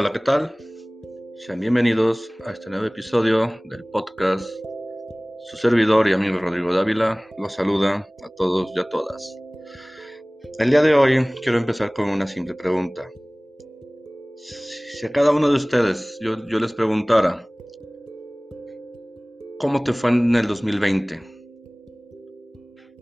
Hola, ¿qué tal? Sean bienvenidos a este nuevo episodio del podcast. Su servidor y amigo Rodrigo Dávila los saluda a todos y a todas. El día de hoy quiero empezar con una simple pregunta. Si a cada uno de ustedes yo, yo les preguntara, ¿cómo te fue en el 2020?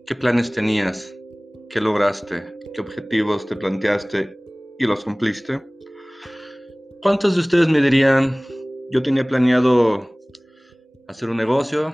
¿Qué planes tenías? ¿Qué lograste? ¿Qué objetivos te planteaste y los cumpliste? ¿Cuántos de ustedes me dirían, yo tenía planeado hacer un negocio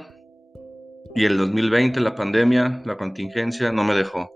y el 2020, la pandemia, la contingencia, no me dejó?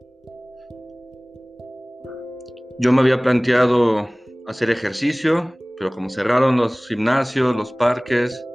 Yo me había planteado hacer ejercicio, pero como cerraron los gimnasios, los parques,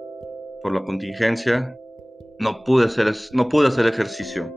por la contingencia, no pude hacer, no pude hacer ejercicio.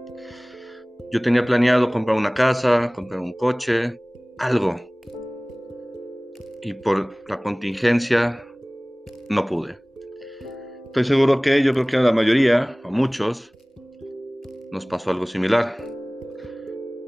Yo tenía planeado comprar una casa, comprar un coche, algo. Y por la contingencia no pude. Estoy seguro que yo creo que a la mayoría, a muchos, nos pasó algo similar.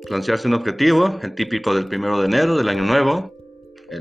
Plantearse un objetivo, el típico del primero de enero del año nuevo.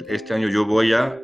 este año yo voy a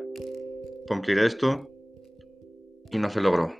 cumplir esto y no se logró.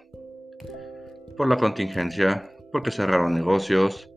Por la contingencia, porque cerraron negocios,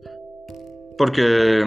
porque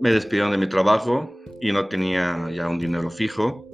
me despidieron de mi trabajo y no tenía ya un dinero fijo.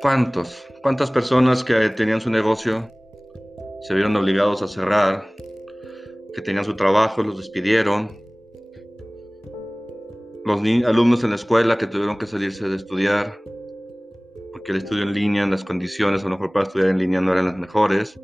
¿Cuántos? ¿Cuántas personas que tenían su negocio se vieron obligados a cerrar? Que tenían su trabajo, los despidieron. Los alumnos en la escuela que tuvieron que salirse de estudiar porque el estudio en línea, las condiciones a lo mejor para estudiar en línea no eran las mejores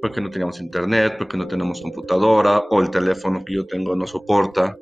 porque no teníamos internet, porque no tenemos computadora o el teléfono que yo tengo no soporta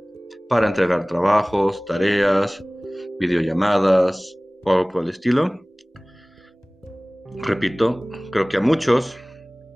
para entregar trabajos, tareas, videollamadas o algo por el estilo. Repito, creo que a muchos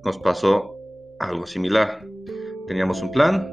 nos pasó algo similar. Teníamos un plan,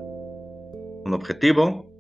un objetivo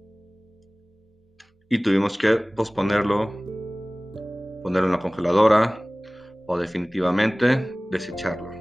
y tuvimos que posponerlo, ponerlo en la congeladora o definitivamente desecharlo.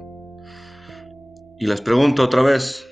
Y les pregunto otra vez,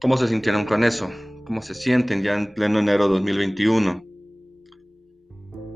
¿cómo se sintieron con eso? ¿Cómo se sienten ya en pleno enero de 2021?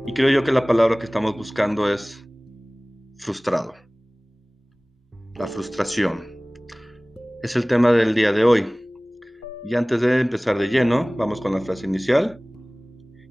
Y creo yo que la palabra que estamos buscando es frustrado. La frustración. Es el tema del día de hoy. Y antes de empezar de lleno, vamos con la frase inicial,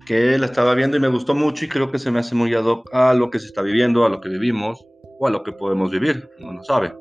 que la estaba viendo y me gustó mucho y creo que se me hace muy ad hoc a lo que se está viviendo, a lo que vivimos o a lo que podemos vivir, no sabe.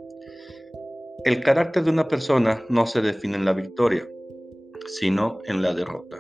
El carácter de una persona no se define en la victoria, sino en la derrota.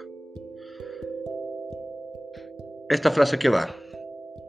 Esta frase que va,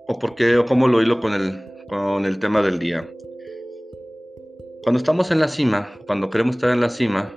o por qué, o cómo lo hilo con el, con el tema del día. Cuando estamos en la cima, cuando queremos estar en la cima,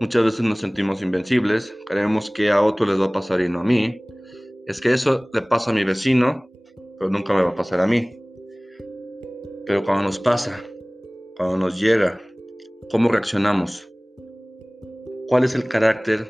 muchas veces nos sentimos invencibles, creemos que a otro les va a pasar y no a mí. Es que eso le pasa a mi vecino, pero nunca me va a pasar a mí. Pero cuando nos pasa, cuando nos llega, cómo reaccionamos, cuál es el carácter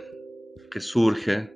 que surge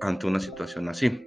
ante una situación así.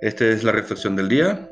Esta es la reflexión del día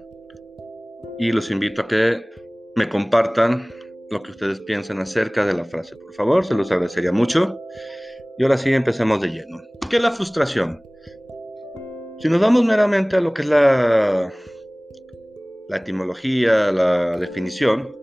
y los invito a que me compartan lo que ustedes piensan acerca de la frase. Por favor, se los agradecería mucho. Y ahora sí, empecemos de lleno. ¿Qué es la frustración? Si nos vamos meramente a lo que es la la etimología, la definición,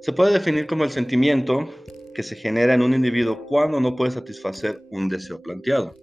se puede definir como el sentimiento que se genera en un individuo cuando no puede satisfacer un deseo planteado.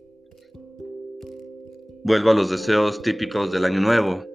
Vuelvo a los deseos típicos del año nuevo,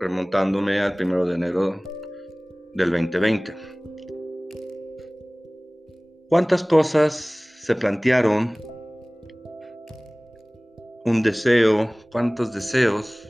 remontándome al primero de enero del 2020. ¿Cuántas cosas se plantearon? Un deseo, cuántos deseos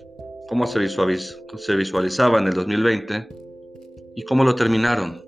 cómo se, se visualizaba en el 2020 y cómo lo terminaron.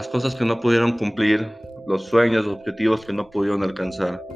Las cosas que no pudieron cumplir, los sueños, los objetivos que no pudieron alcanzar.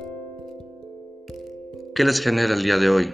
¿Qué les genera el día de hoy?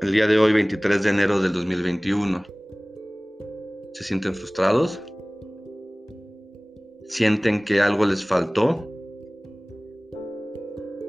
El día de hoy, 23 de enero del 2021. ¿Se sienten frustrados? ¿Sienten que algo les faltó?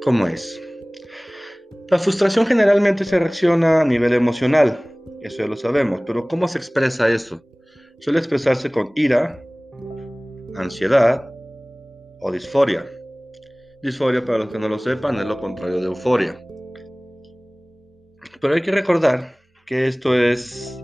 ¿Cómo es? La frustración generalmente se reacciona a nivel emocional, eso ya lo sabemos, pero ¿cómo se expresa eso? Suele expresarse con ira, ansiedad o disforia. Disforia, para los que no lo sepan, es lo contrario de euforia. Pero hay que recordar que esto es,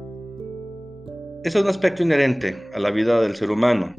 es un aspecto inherente a la vida del ser humano.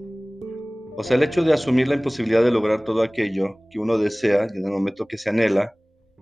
O sea, el hecho de asumir la imposibilidad de lograr todo aquello que uno desea y en el momento que se anhela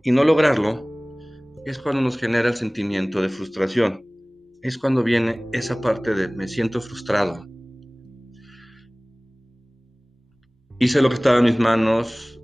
y no lograrlo, es cuando nos genera el sentimiento de frustración. Es cuando viene esa parte de me siento frustrado. Hice lo que estaba en mis manos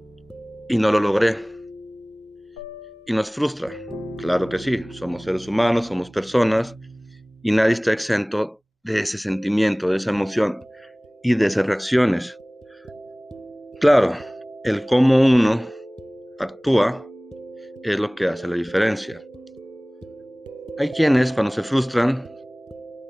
y no lo logré. Y nos frustra. Claro que sí, somos seres humanos, somos personas y nadie está exento de ese sentimiento, de esa emoción y de esas reacciones. Claro, el cómo uno actúa es lo que hace la diferencia. Hay quienes cuando se frustran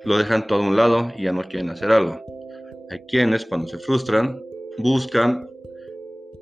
lo dejan todo a un lado y ya no quieren hacer algo. Hay quienes cuando se frustran buscan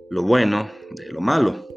lo bueno de lo malo.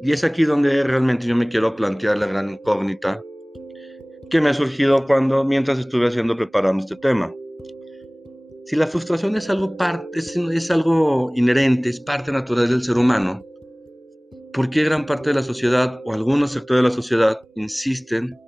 Y es aquí donde realmente yo me quiero plantear la gran incógnita que me ha surgido cuando mientras estuve haciendo preparando este tema. Si la frustración es algo parte es algo inherente, es parte natural del ser humano, ¿Por qué gran parte de la sociedad o algunos sectores de la sociedad insisten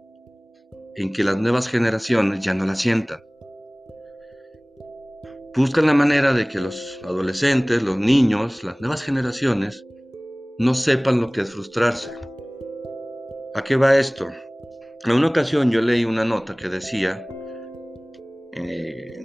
en que las nuevas generaciones ya no la sientan? Buscan la manera de que los adolescentes, los niños, las nuevas generaciones no sepan lo que es frustrarse. ¿A qué va esto? En una ocasión yo leí una nota que decía, eh,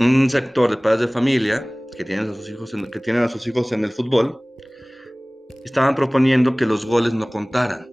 un sector de padres de familia que tienen a sus hijos que tienen a sus hijos en el fútbol estaban proponiendo que los goles no contaran.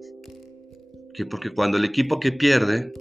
Que porque cuando el equipo que pierde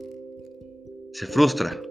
se frustra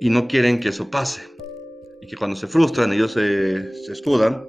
y no quieren que eso pase. Y que cuando se frustran ellos se, se escudan,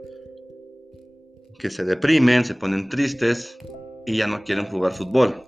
que se deprimen, se ponen tristes y ya no quieren jugar fútbol.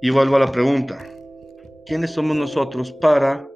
Y vuelvo a la pregunta, ¿quiénes somos nosotros para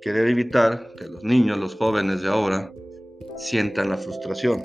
querer evitar que los niños, los jóvenes de ahora, sientan la frustración?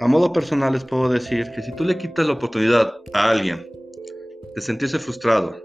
A modo personal les puedo decir que si tú le quitas la oportunidad a alguien de sentirse frustrado,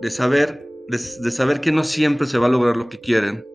de saber, de, saber que no siempre se va a lograr lo que quieren,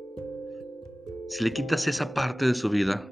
si le quitas esa parte de su vida,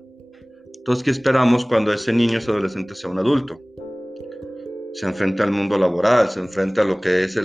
entonces ¿qué esperamos cuando ese niño, ese adolescente sea un adulto? Se enfrenta al mundo laboral, se enfrenta a lo que es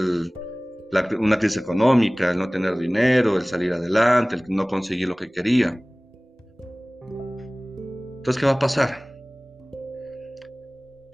una crisis económica, el no tener dinero, el salir adelante, el no conseguir lo que quería. Entonces, ¿qué va a pasar?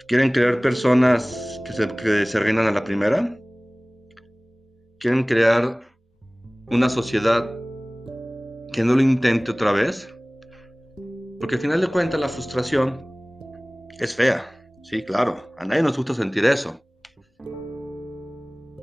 ¿Quieren crear personas que se, que se reinan a la primera? ¿Quieren crear una sociedad que no lo intente otra vez? Porque al final de cuentas la frustración es fea. Sí, claro, a nadie nos gusta sentir eso.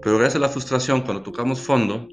Pero gracias a la frustración, cuando tocamos fondo,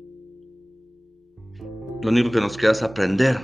lo único que nos queda es aprender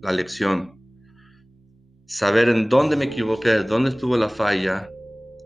la lección saber en dónde me equivoqué, dónde estuvo la falla,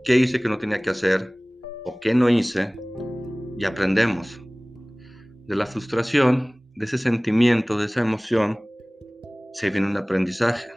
qué hice que no tenía que hacer o qué no hice, y aprendemos. De la frustración, de ese sentimiento, de esa emoción, se viene un aprendizaje.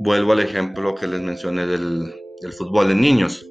Vuelvo al ejemplo que les mencioné del, del fútbol de niños.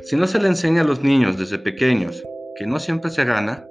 Si no se le enseña a los niños desde pequeños que no siempre se gana,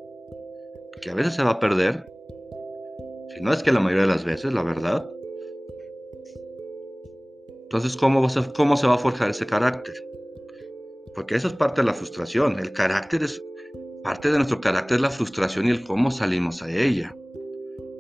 que a veces se va a perder, no es que la mayoría de las veces, la verdad. Entonces, ¿cómo, ¿cómo se va a forjar ese carácter? Porque eso es parte de la frustración. El carácter es, parte de nuestro carácter es la frustración y el cómo salimos a ella.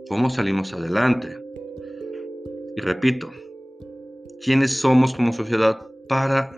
Cómo salimos adelante. Y repito, ¿quiénes somos como sociedad para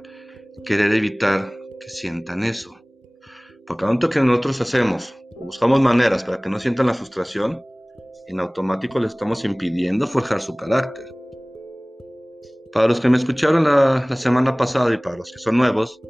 querer evitar que sientan eso? Porque tanto que nosotros hacemos, buscamos maneras para que no sientan la frustración, en automático le estamos impidiendo forjar su carácter. Para los que me escucharon la, semana pasada y para los que son nuevos,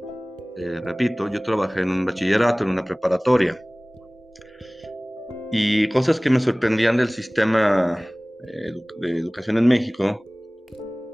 eh, repito, yo trabajé en un bachillerato, en una preparatoria. Y cosas que me sorprendían del sistema eh, de educación en México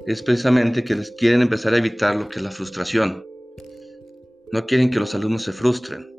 es precisamente que les quieren empezar a evitar lo que es la frustración. No quieren que los alumnos se frustren.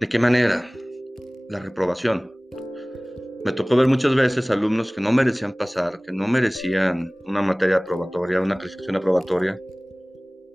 ¿De qué manera? La reprobación. Me tocó ver muchas veces alumnos que no merecían pasar, que no merecían una materia aprobatoria, una calificación aprobatoria,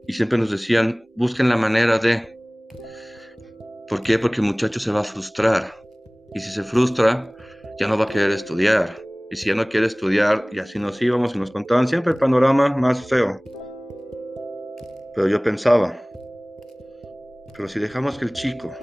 y siempre nos decían, busquen la manera de... ¿Por qué? Porque el muchacho se va a frustrar. Y si se frustra, ya no va a querer estudiar. Y si ya no quiere estudiar, y así nos íbamos y nos contaban siempre el panorama más feo. Pero yo pensaba, pero si dejamos que el chico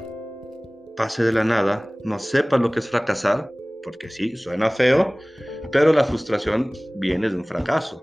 pase de la nada, no sepa lo que es fracasar, porque sí, suena feo, pero la frustración viene de un fracaso.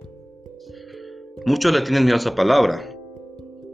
Muchos le tienen miedo a esa palabra,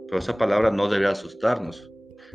pero esa palabra no debe asustarnos.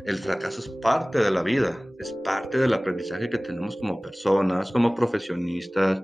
El fracaso es parte de la vida, es parte del aprendizaje que tenemos como personas, como profesionistas,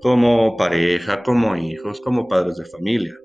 como pareja, como hijos, como padres de familia.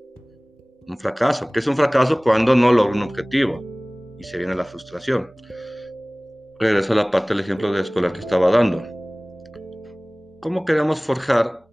Un fracaso, que es un fracaso cuando no logra un objetivo y se viene la frustración. Regreso a la parte del ejemplo de escolar que estaba dando. ¿Cómo queremos forjar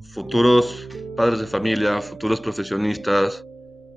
futuros padres de familia, futuros profesionistas,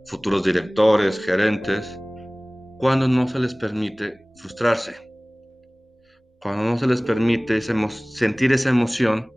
futuros directores, gerentes, cuando no se les permite frustrarse? Cuando no se les permite sentir esa emoción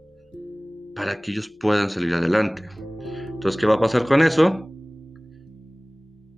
para que ellos puedan salir adelante. Entonces, ¿qué va a pasar con eso?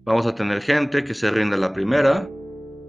Vamos a tener gente que se rinda la primera,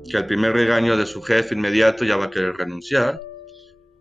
que al primer regaño de su jefe inmediato ya va a querer renunciar,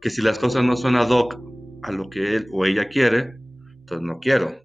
que si las cosas no son ad hoc a lo que él o ella quiere, entonces no quiero.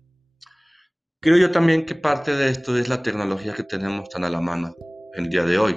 Creo yo también que parte de esto es la tecnología que tenemos tan a la mano el día de hoy.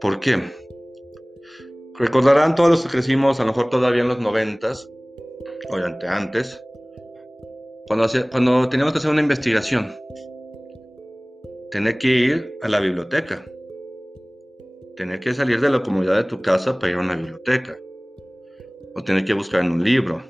¿Por qué? Recordarán todos los que crecimos, a lo mejor todavía en los noventas, o antes, cuando, cuando teníamos que hacer una investigación, tener que ir a la biblioteca tener que salir de la comodidad de tu casa para ir a una biblioteca. O tener que buscar en un libro.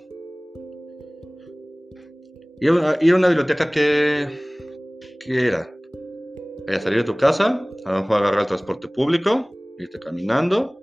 Ir a una biblioteca que, ¿qué era? a salir de tu casa, a lo mejor agarrar el transporte público, irte caminando,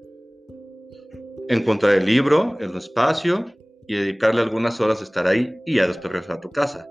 encontrar el libro un espacio y dedicarle algunas horas a estar ahí y ya después a tu casa.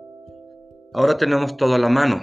Ahora tenemos todo a la mano.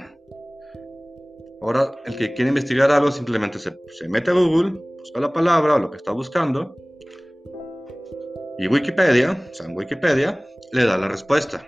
Ahora, el que quiere investigar algo simplemente se, mete a Google, busca la palabra o lo que está buscando, y Wikipedia, en Wikipedia, le da la respuesta.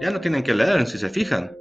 Ya no tienen que leer, si se fijan.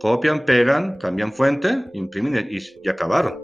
Copian, pegan, cambian fuente, imprimen y, y acabaron.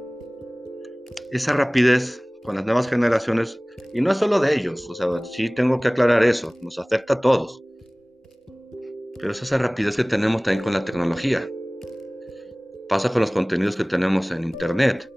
Esa rapidez con las nuevas generaciones, y no es solo de ellos, o sea, sí tengo que aclarar eso, nos afecta a todos. Pero es esa rapidez que tenemos también con la tecnología pasa con los contenidos que tenemos en Internet.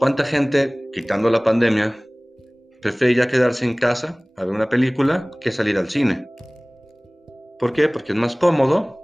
¿Cuánta gente, quitando la pandemia, prefiere quedarse en casa a ver una película que salir al cine? ¿Por qué? Porque es más cómodo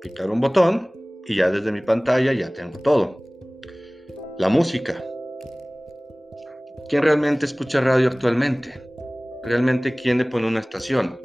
picar un botón y ya desde mi pantalla ya tengo todo. La música. ¿Quién realmente escucha radio actualmente? ¿Realmente quién le pone una estación?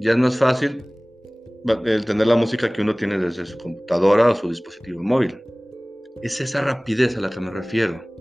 Ya es más fácil tener la música que uno tiene desde su computadora o su dispositivo móvil. Es esa rapidez a la que me refiero.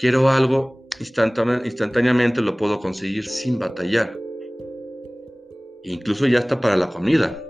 Quiero algo, instantáneamente lo puedo conseguir sin batallar. Incluso ya está para la comida.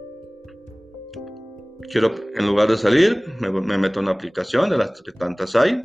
Quiero, en lugar de salir, me, me meto en una aplicación de las que tantas hay,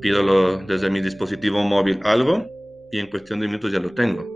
pido desde mi dispositivo móvil algo y en cuestión de minutos ya lo tengo.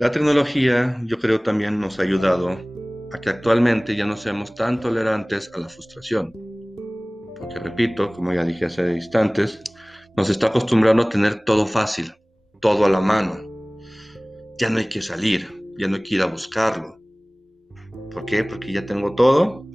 La tecnología, yo creo, también nos ha ayudado a que actualmente ya no seamos tan tolerantes a la frustración. Porque, repito, como ya dije hace instantes, nos está acostumbrando a tener todo fácil, todo a la mano. Ya no hay que salir, ya no hay que ir a buscarlo. ¿Por qué? Porque ya tengo todo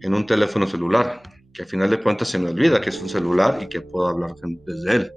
en un teléfono celular, que al final de cuentas se me olvida que es un celular y que puedo hablar desde él,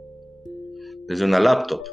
desde una laptop.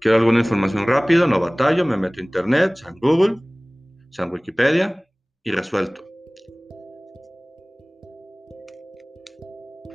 Quiero alguna información rápida, no batallo, me meto a internet, en Google, en Wikipedia y resuelto.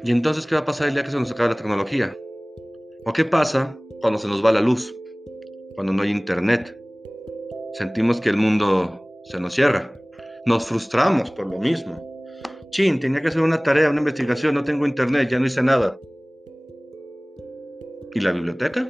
¿Y entonces qué va a pasar el día que se nos acabe la tecnología? ¿O qué pasa cuando se nos va la luz? Cuando no hay internet. Sentimos que el mundo se nos cierra. Nos frustramos por lo mismo. Chin, tenía que hacer una tarea, una investigación, no tengo internet, ya no hice nada. ¿Y la biblioteca?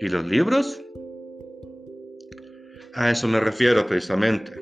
¿Y los libros? A eso me refiero precisamente.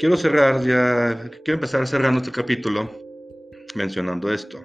Quiero cerrar ya, quiero empezar cerrando este capítulo mencionando esto.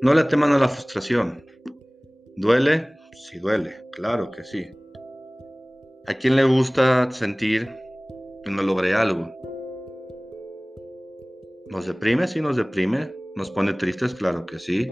No le teman a la frustración. Duele, Sí duele, claro que sí. ¿A quién le gusta sentir que no logré algo? ¿Nos deprime? Sí, nos deprime. ¿Nos pone tristes? Claro que sí.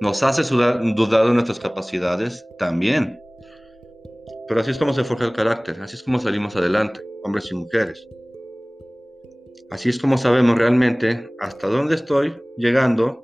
¿Nos hace dudar de nuestras capacidades? También. Pero así es como se forja el carácter, así es como salimos adelante, hombres y mujeres. Así es como sabemos realmente hasta dónde estoy llegando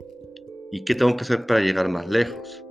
y qué tengo que hacer para llegar más lejos.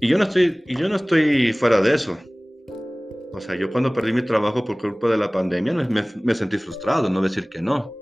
Y yo no estoy, y yo no estoy fuera de eso. O sea, yo cuando perdí mi trabajo por culpa de la pandemia me, me sentí frustrado, no decir que no.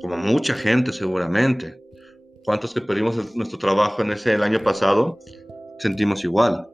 Como mucha gente seguramente. ¿Cuántos que perdimos nuestro trabajo en ese el año pasado sentimos igual?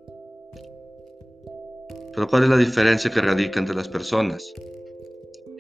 Pero ¿cuál es la diferencia que radica entre las personas?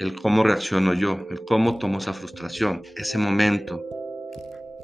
El cómo reacciono yo, el cómo tomo esa frustración, ese momento,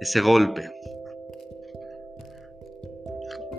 ese golpe.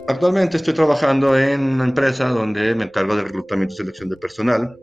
Actualmente estoy trabajando en una empresa donde me encargo de reclutamiento y selección de personal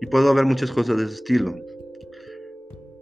y puedo ver muchas cosas de ese estilo.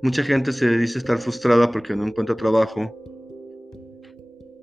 Mucha gente se dice estar frustrada porque no encuentra trabajo,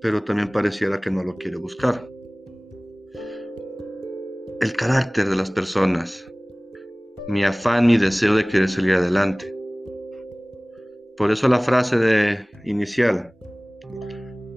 pero también pareciera que no lo quiere buscar el carácter de las personas, mi afán, mi deseo de querer salir adelante. Por eso la frase de inicial,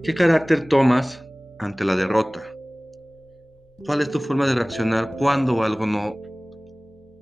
¿qué carácter tomas ante la derrota? ¿Cuál es tu forma de reaccionar cuando algo no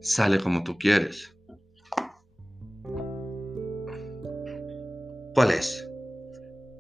sale como tú quieres? ¿Cuál es?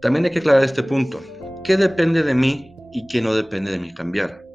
También hay que aclarar este punto. ¿Qué depende de mí y qué no depende de mí cambiar?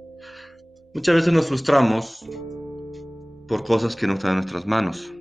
Muchas veces nos frustramos por cosas que no están en nuestras manos,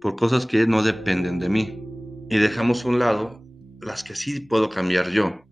por cosas que no dependen de mí, y dejamos a un lado las que sí puedo cambiar yo,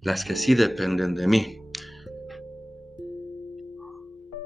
las que sí dependen de mí.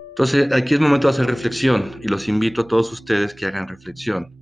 Entonces, aquí es momento de hacer reflexión y los invito a todos ustedes que hagan reflexión.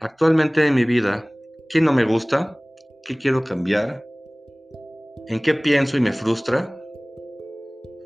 Actualmente en mi vida, ¿qué no me gusta? ¿Qué quiero cambiar? ¿En qué pienso y me frustra?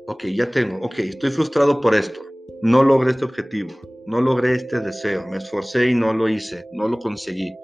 ok, ya tengo, ok, estoy frustrado por esto, no logré este objetivo, no logré este deseo, me esforcé y no lo hice, no lo conseguí.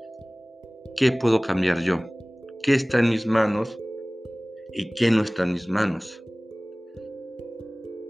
¿Qué puedo cambiar yo? ¿Qué está en mis manos y qué no está en mis manos?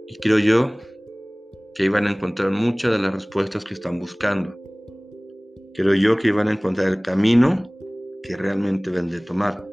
Y creo yo que iban a encontrar muchas de las respuestas que están buscando. Creo yo que iban a encontrar el camino que realmente ven de tomar.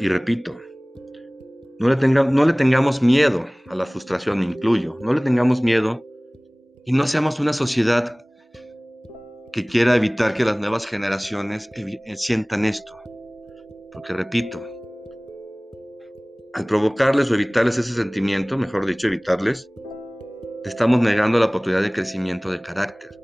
Y repito, no le, tengamos miedo a la frustración, incluyo. No le tengamos miedo y no seamos una sociedad que quiera evitar que las nuevas generaciones eh, sientan esto. Porque repito, al provocarles o evitarles ese sentimiento, mejor dicho, evitarles, estamos negando la oportunidad de crecimiento de carácter,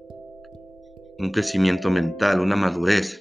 un crecimiento mental, una madurez.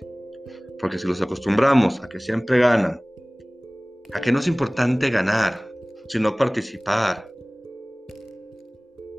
Porque si los acostumbramos a que siempre ganan, a que no es importante ganar, sino participar,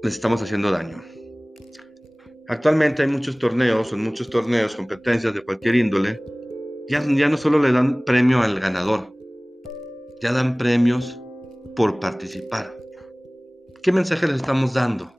les estamos haciendo daño. Actualmente hay muchos torneos, son muchos torneos, competencias de cualquier índole, ya, ya no solo le dan premio al ganador, ya dan premios por participar. ¿Qué mensaje les estamos dando?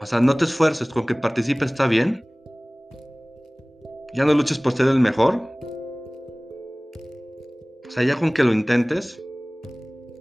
O sea, no te esfuerces, con que participe está bien. Ya no luches por ser el mejor, sea, ya con que lo intentes,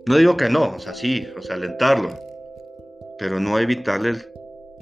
no digo que no, o sea, sí, o sea, alentarlo, pero no evitarle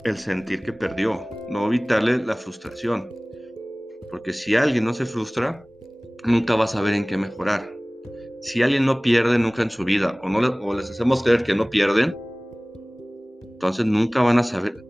el, sentir que perdió, no evitarle la frustración. Porque si alguien no se frustra, nunca va a saber en qué mejorar. Si alguien no pierde nunca en su vida, o, no o les hacemos creer que no pierden, entonces nunca van a saber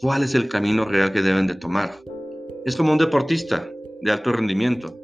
cuál es el camino real que deben de tomar. Es como un deportista de alto rendimiento.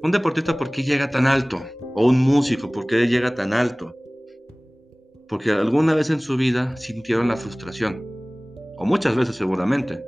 Un deportista, ¿por qué llega tan alto? O un músico, ¿por qué llega tan alto? Porque alguna vez en su vida sintieron la frustración, o muchas veces seguramente,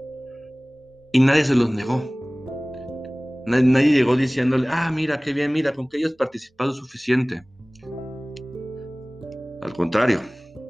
y nadie se los negó. Nadie, llegó diciéndole, ah, mira, qué bien, mira, con que hayas participado suficiente. Al contrario,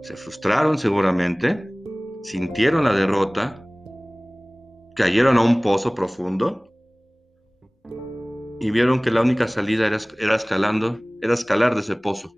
se frustraron seguramente, sintieron la derrota, cayeron a un pozo profundo y vieron que la única salida era, era escalando, era escalar de ese pozo.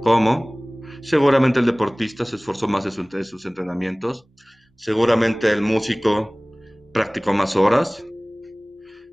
¿Cómo? Seguramente el deportista se esforzó más en de sus entrenamientos, seguramente el músico practicó más horas,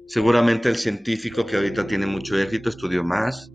seguramente el científico que ahorita tiene mucho éxito estudió más.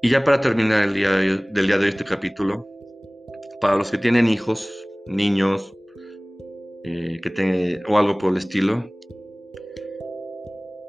Y ya para terminar el día de, del día de este capítulo, para los que tienen hijos, niños, eh, que o algo por el estilo,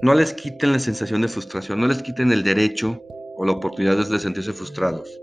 no les quiten la sensación de frustración, no les quiten el derecho o la oportunidad de sentirse frustrados.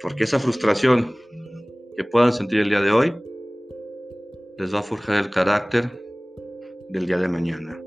Porque esa frustración que puedan sentir el día de hoy les va a forjar el carácter del día de mañana.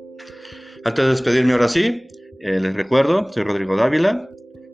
Antes de despedirme ahora sí, eh, les recuerdo, soy Rodrigo Dávila,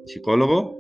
psicólogo,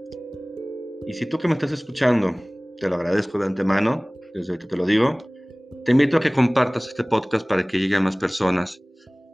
y si tú que me estás escuchando, te lo agradezco de antemano, desde ahorita te lo digo, te invito a que compartas este podcast para que llegue a más personas.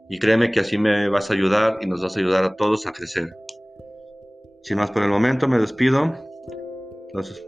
Y créeme que así me vas a ayudar y nos vas a ayudar a todos a crecer. Sin más por el momento, me despido. Los,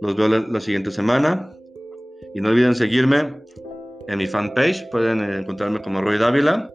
los veo la, la siguiente semana. Y no olviden seguirme en mi fanpage. Pueden encontrarme como Roy Dávila.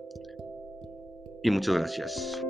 Y muchas gracias.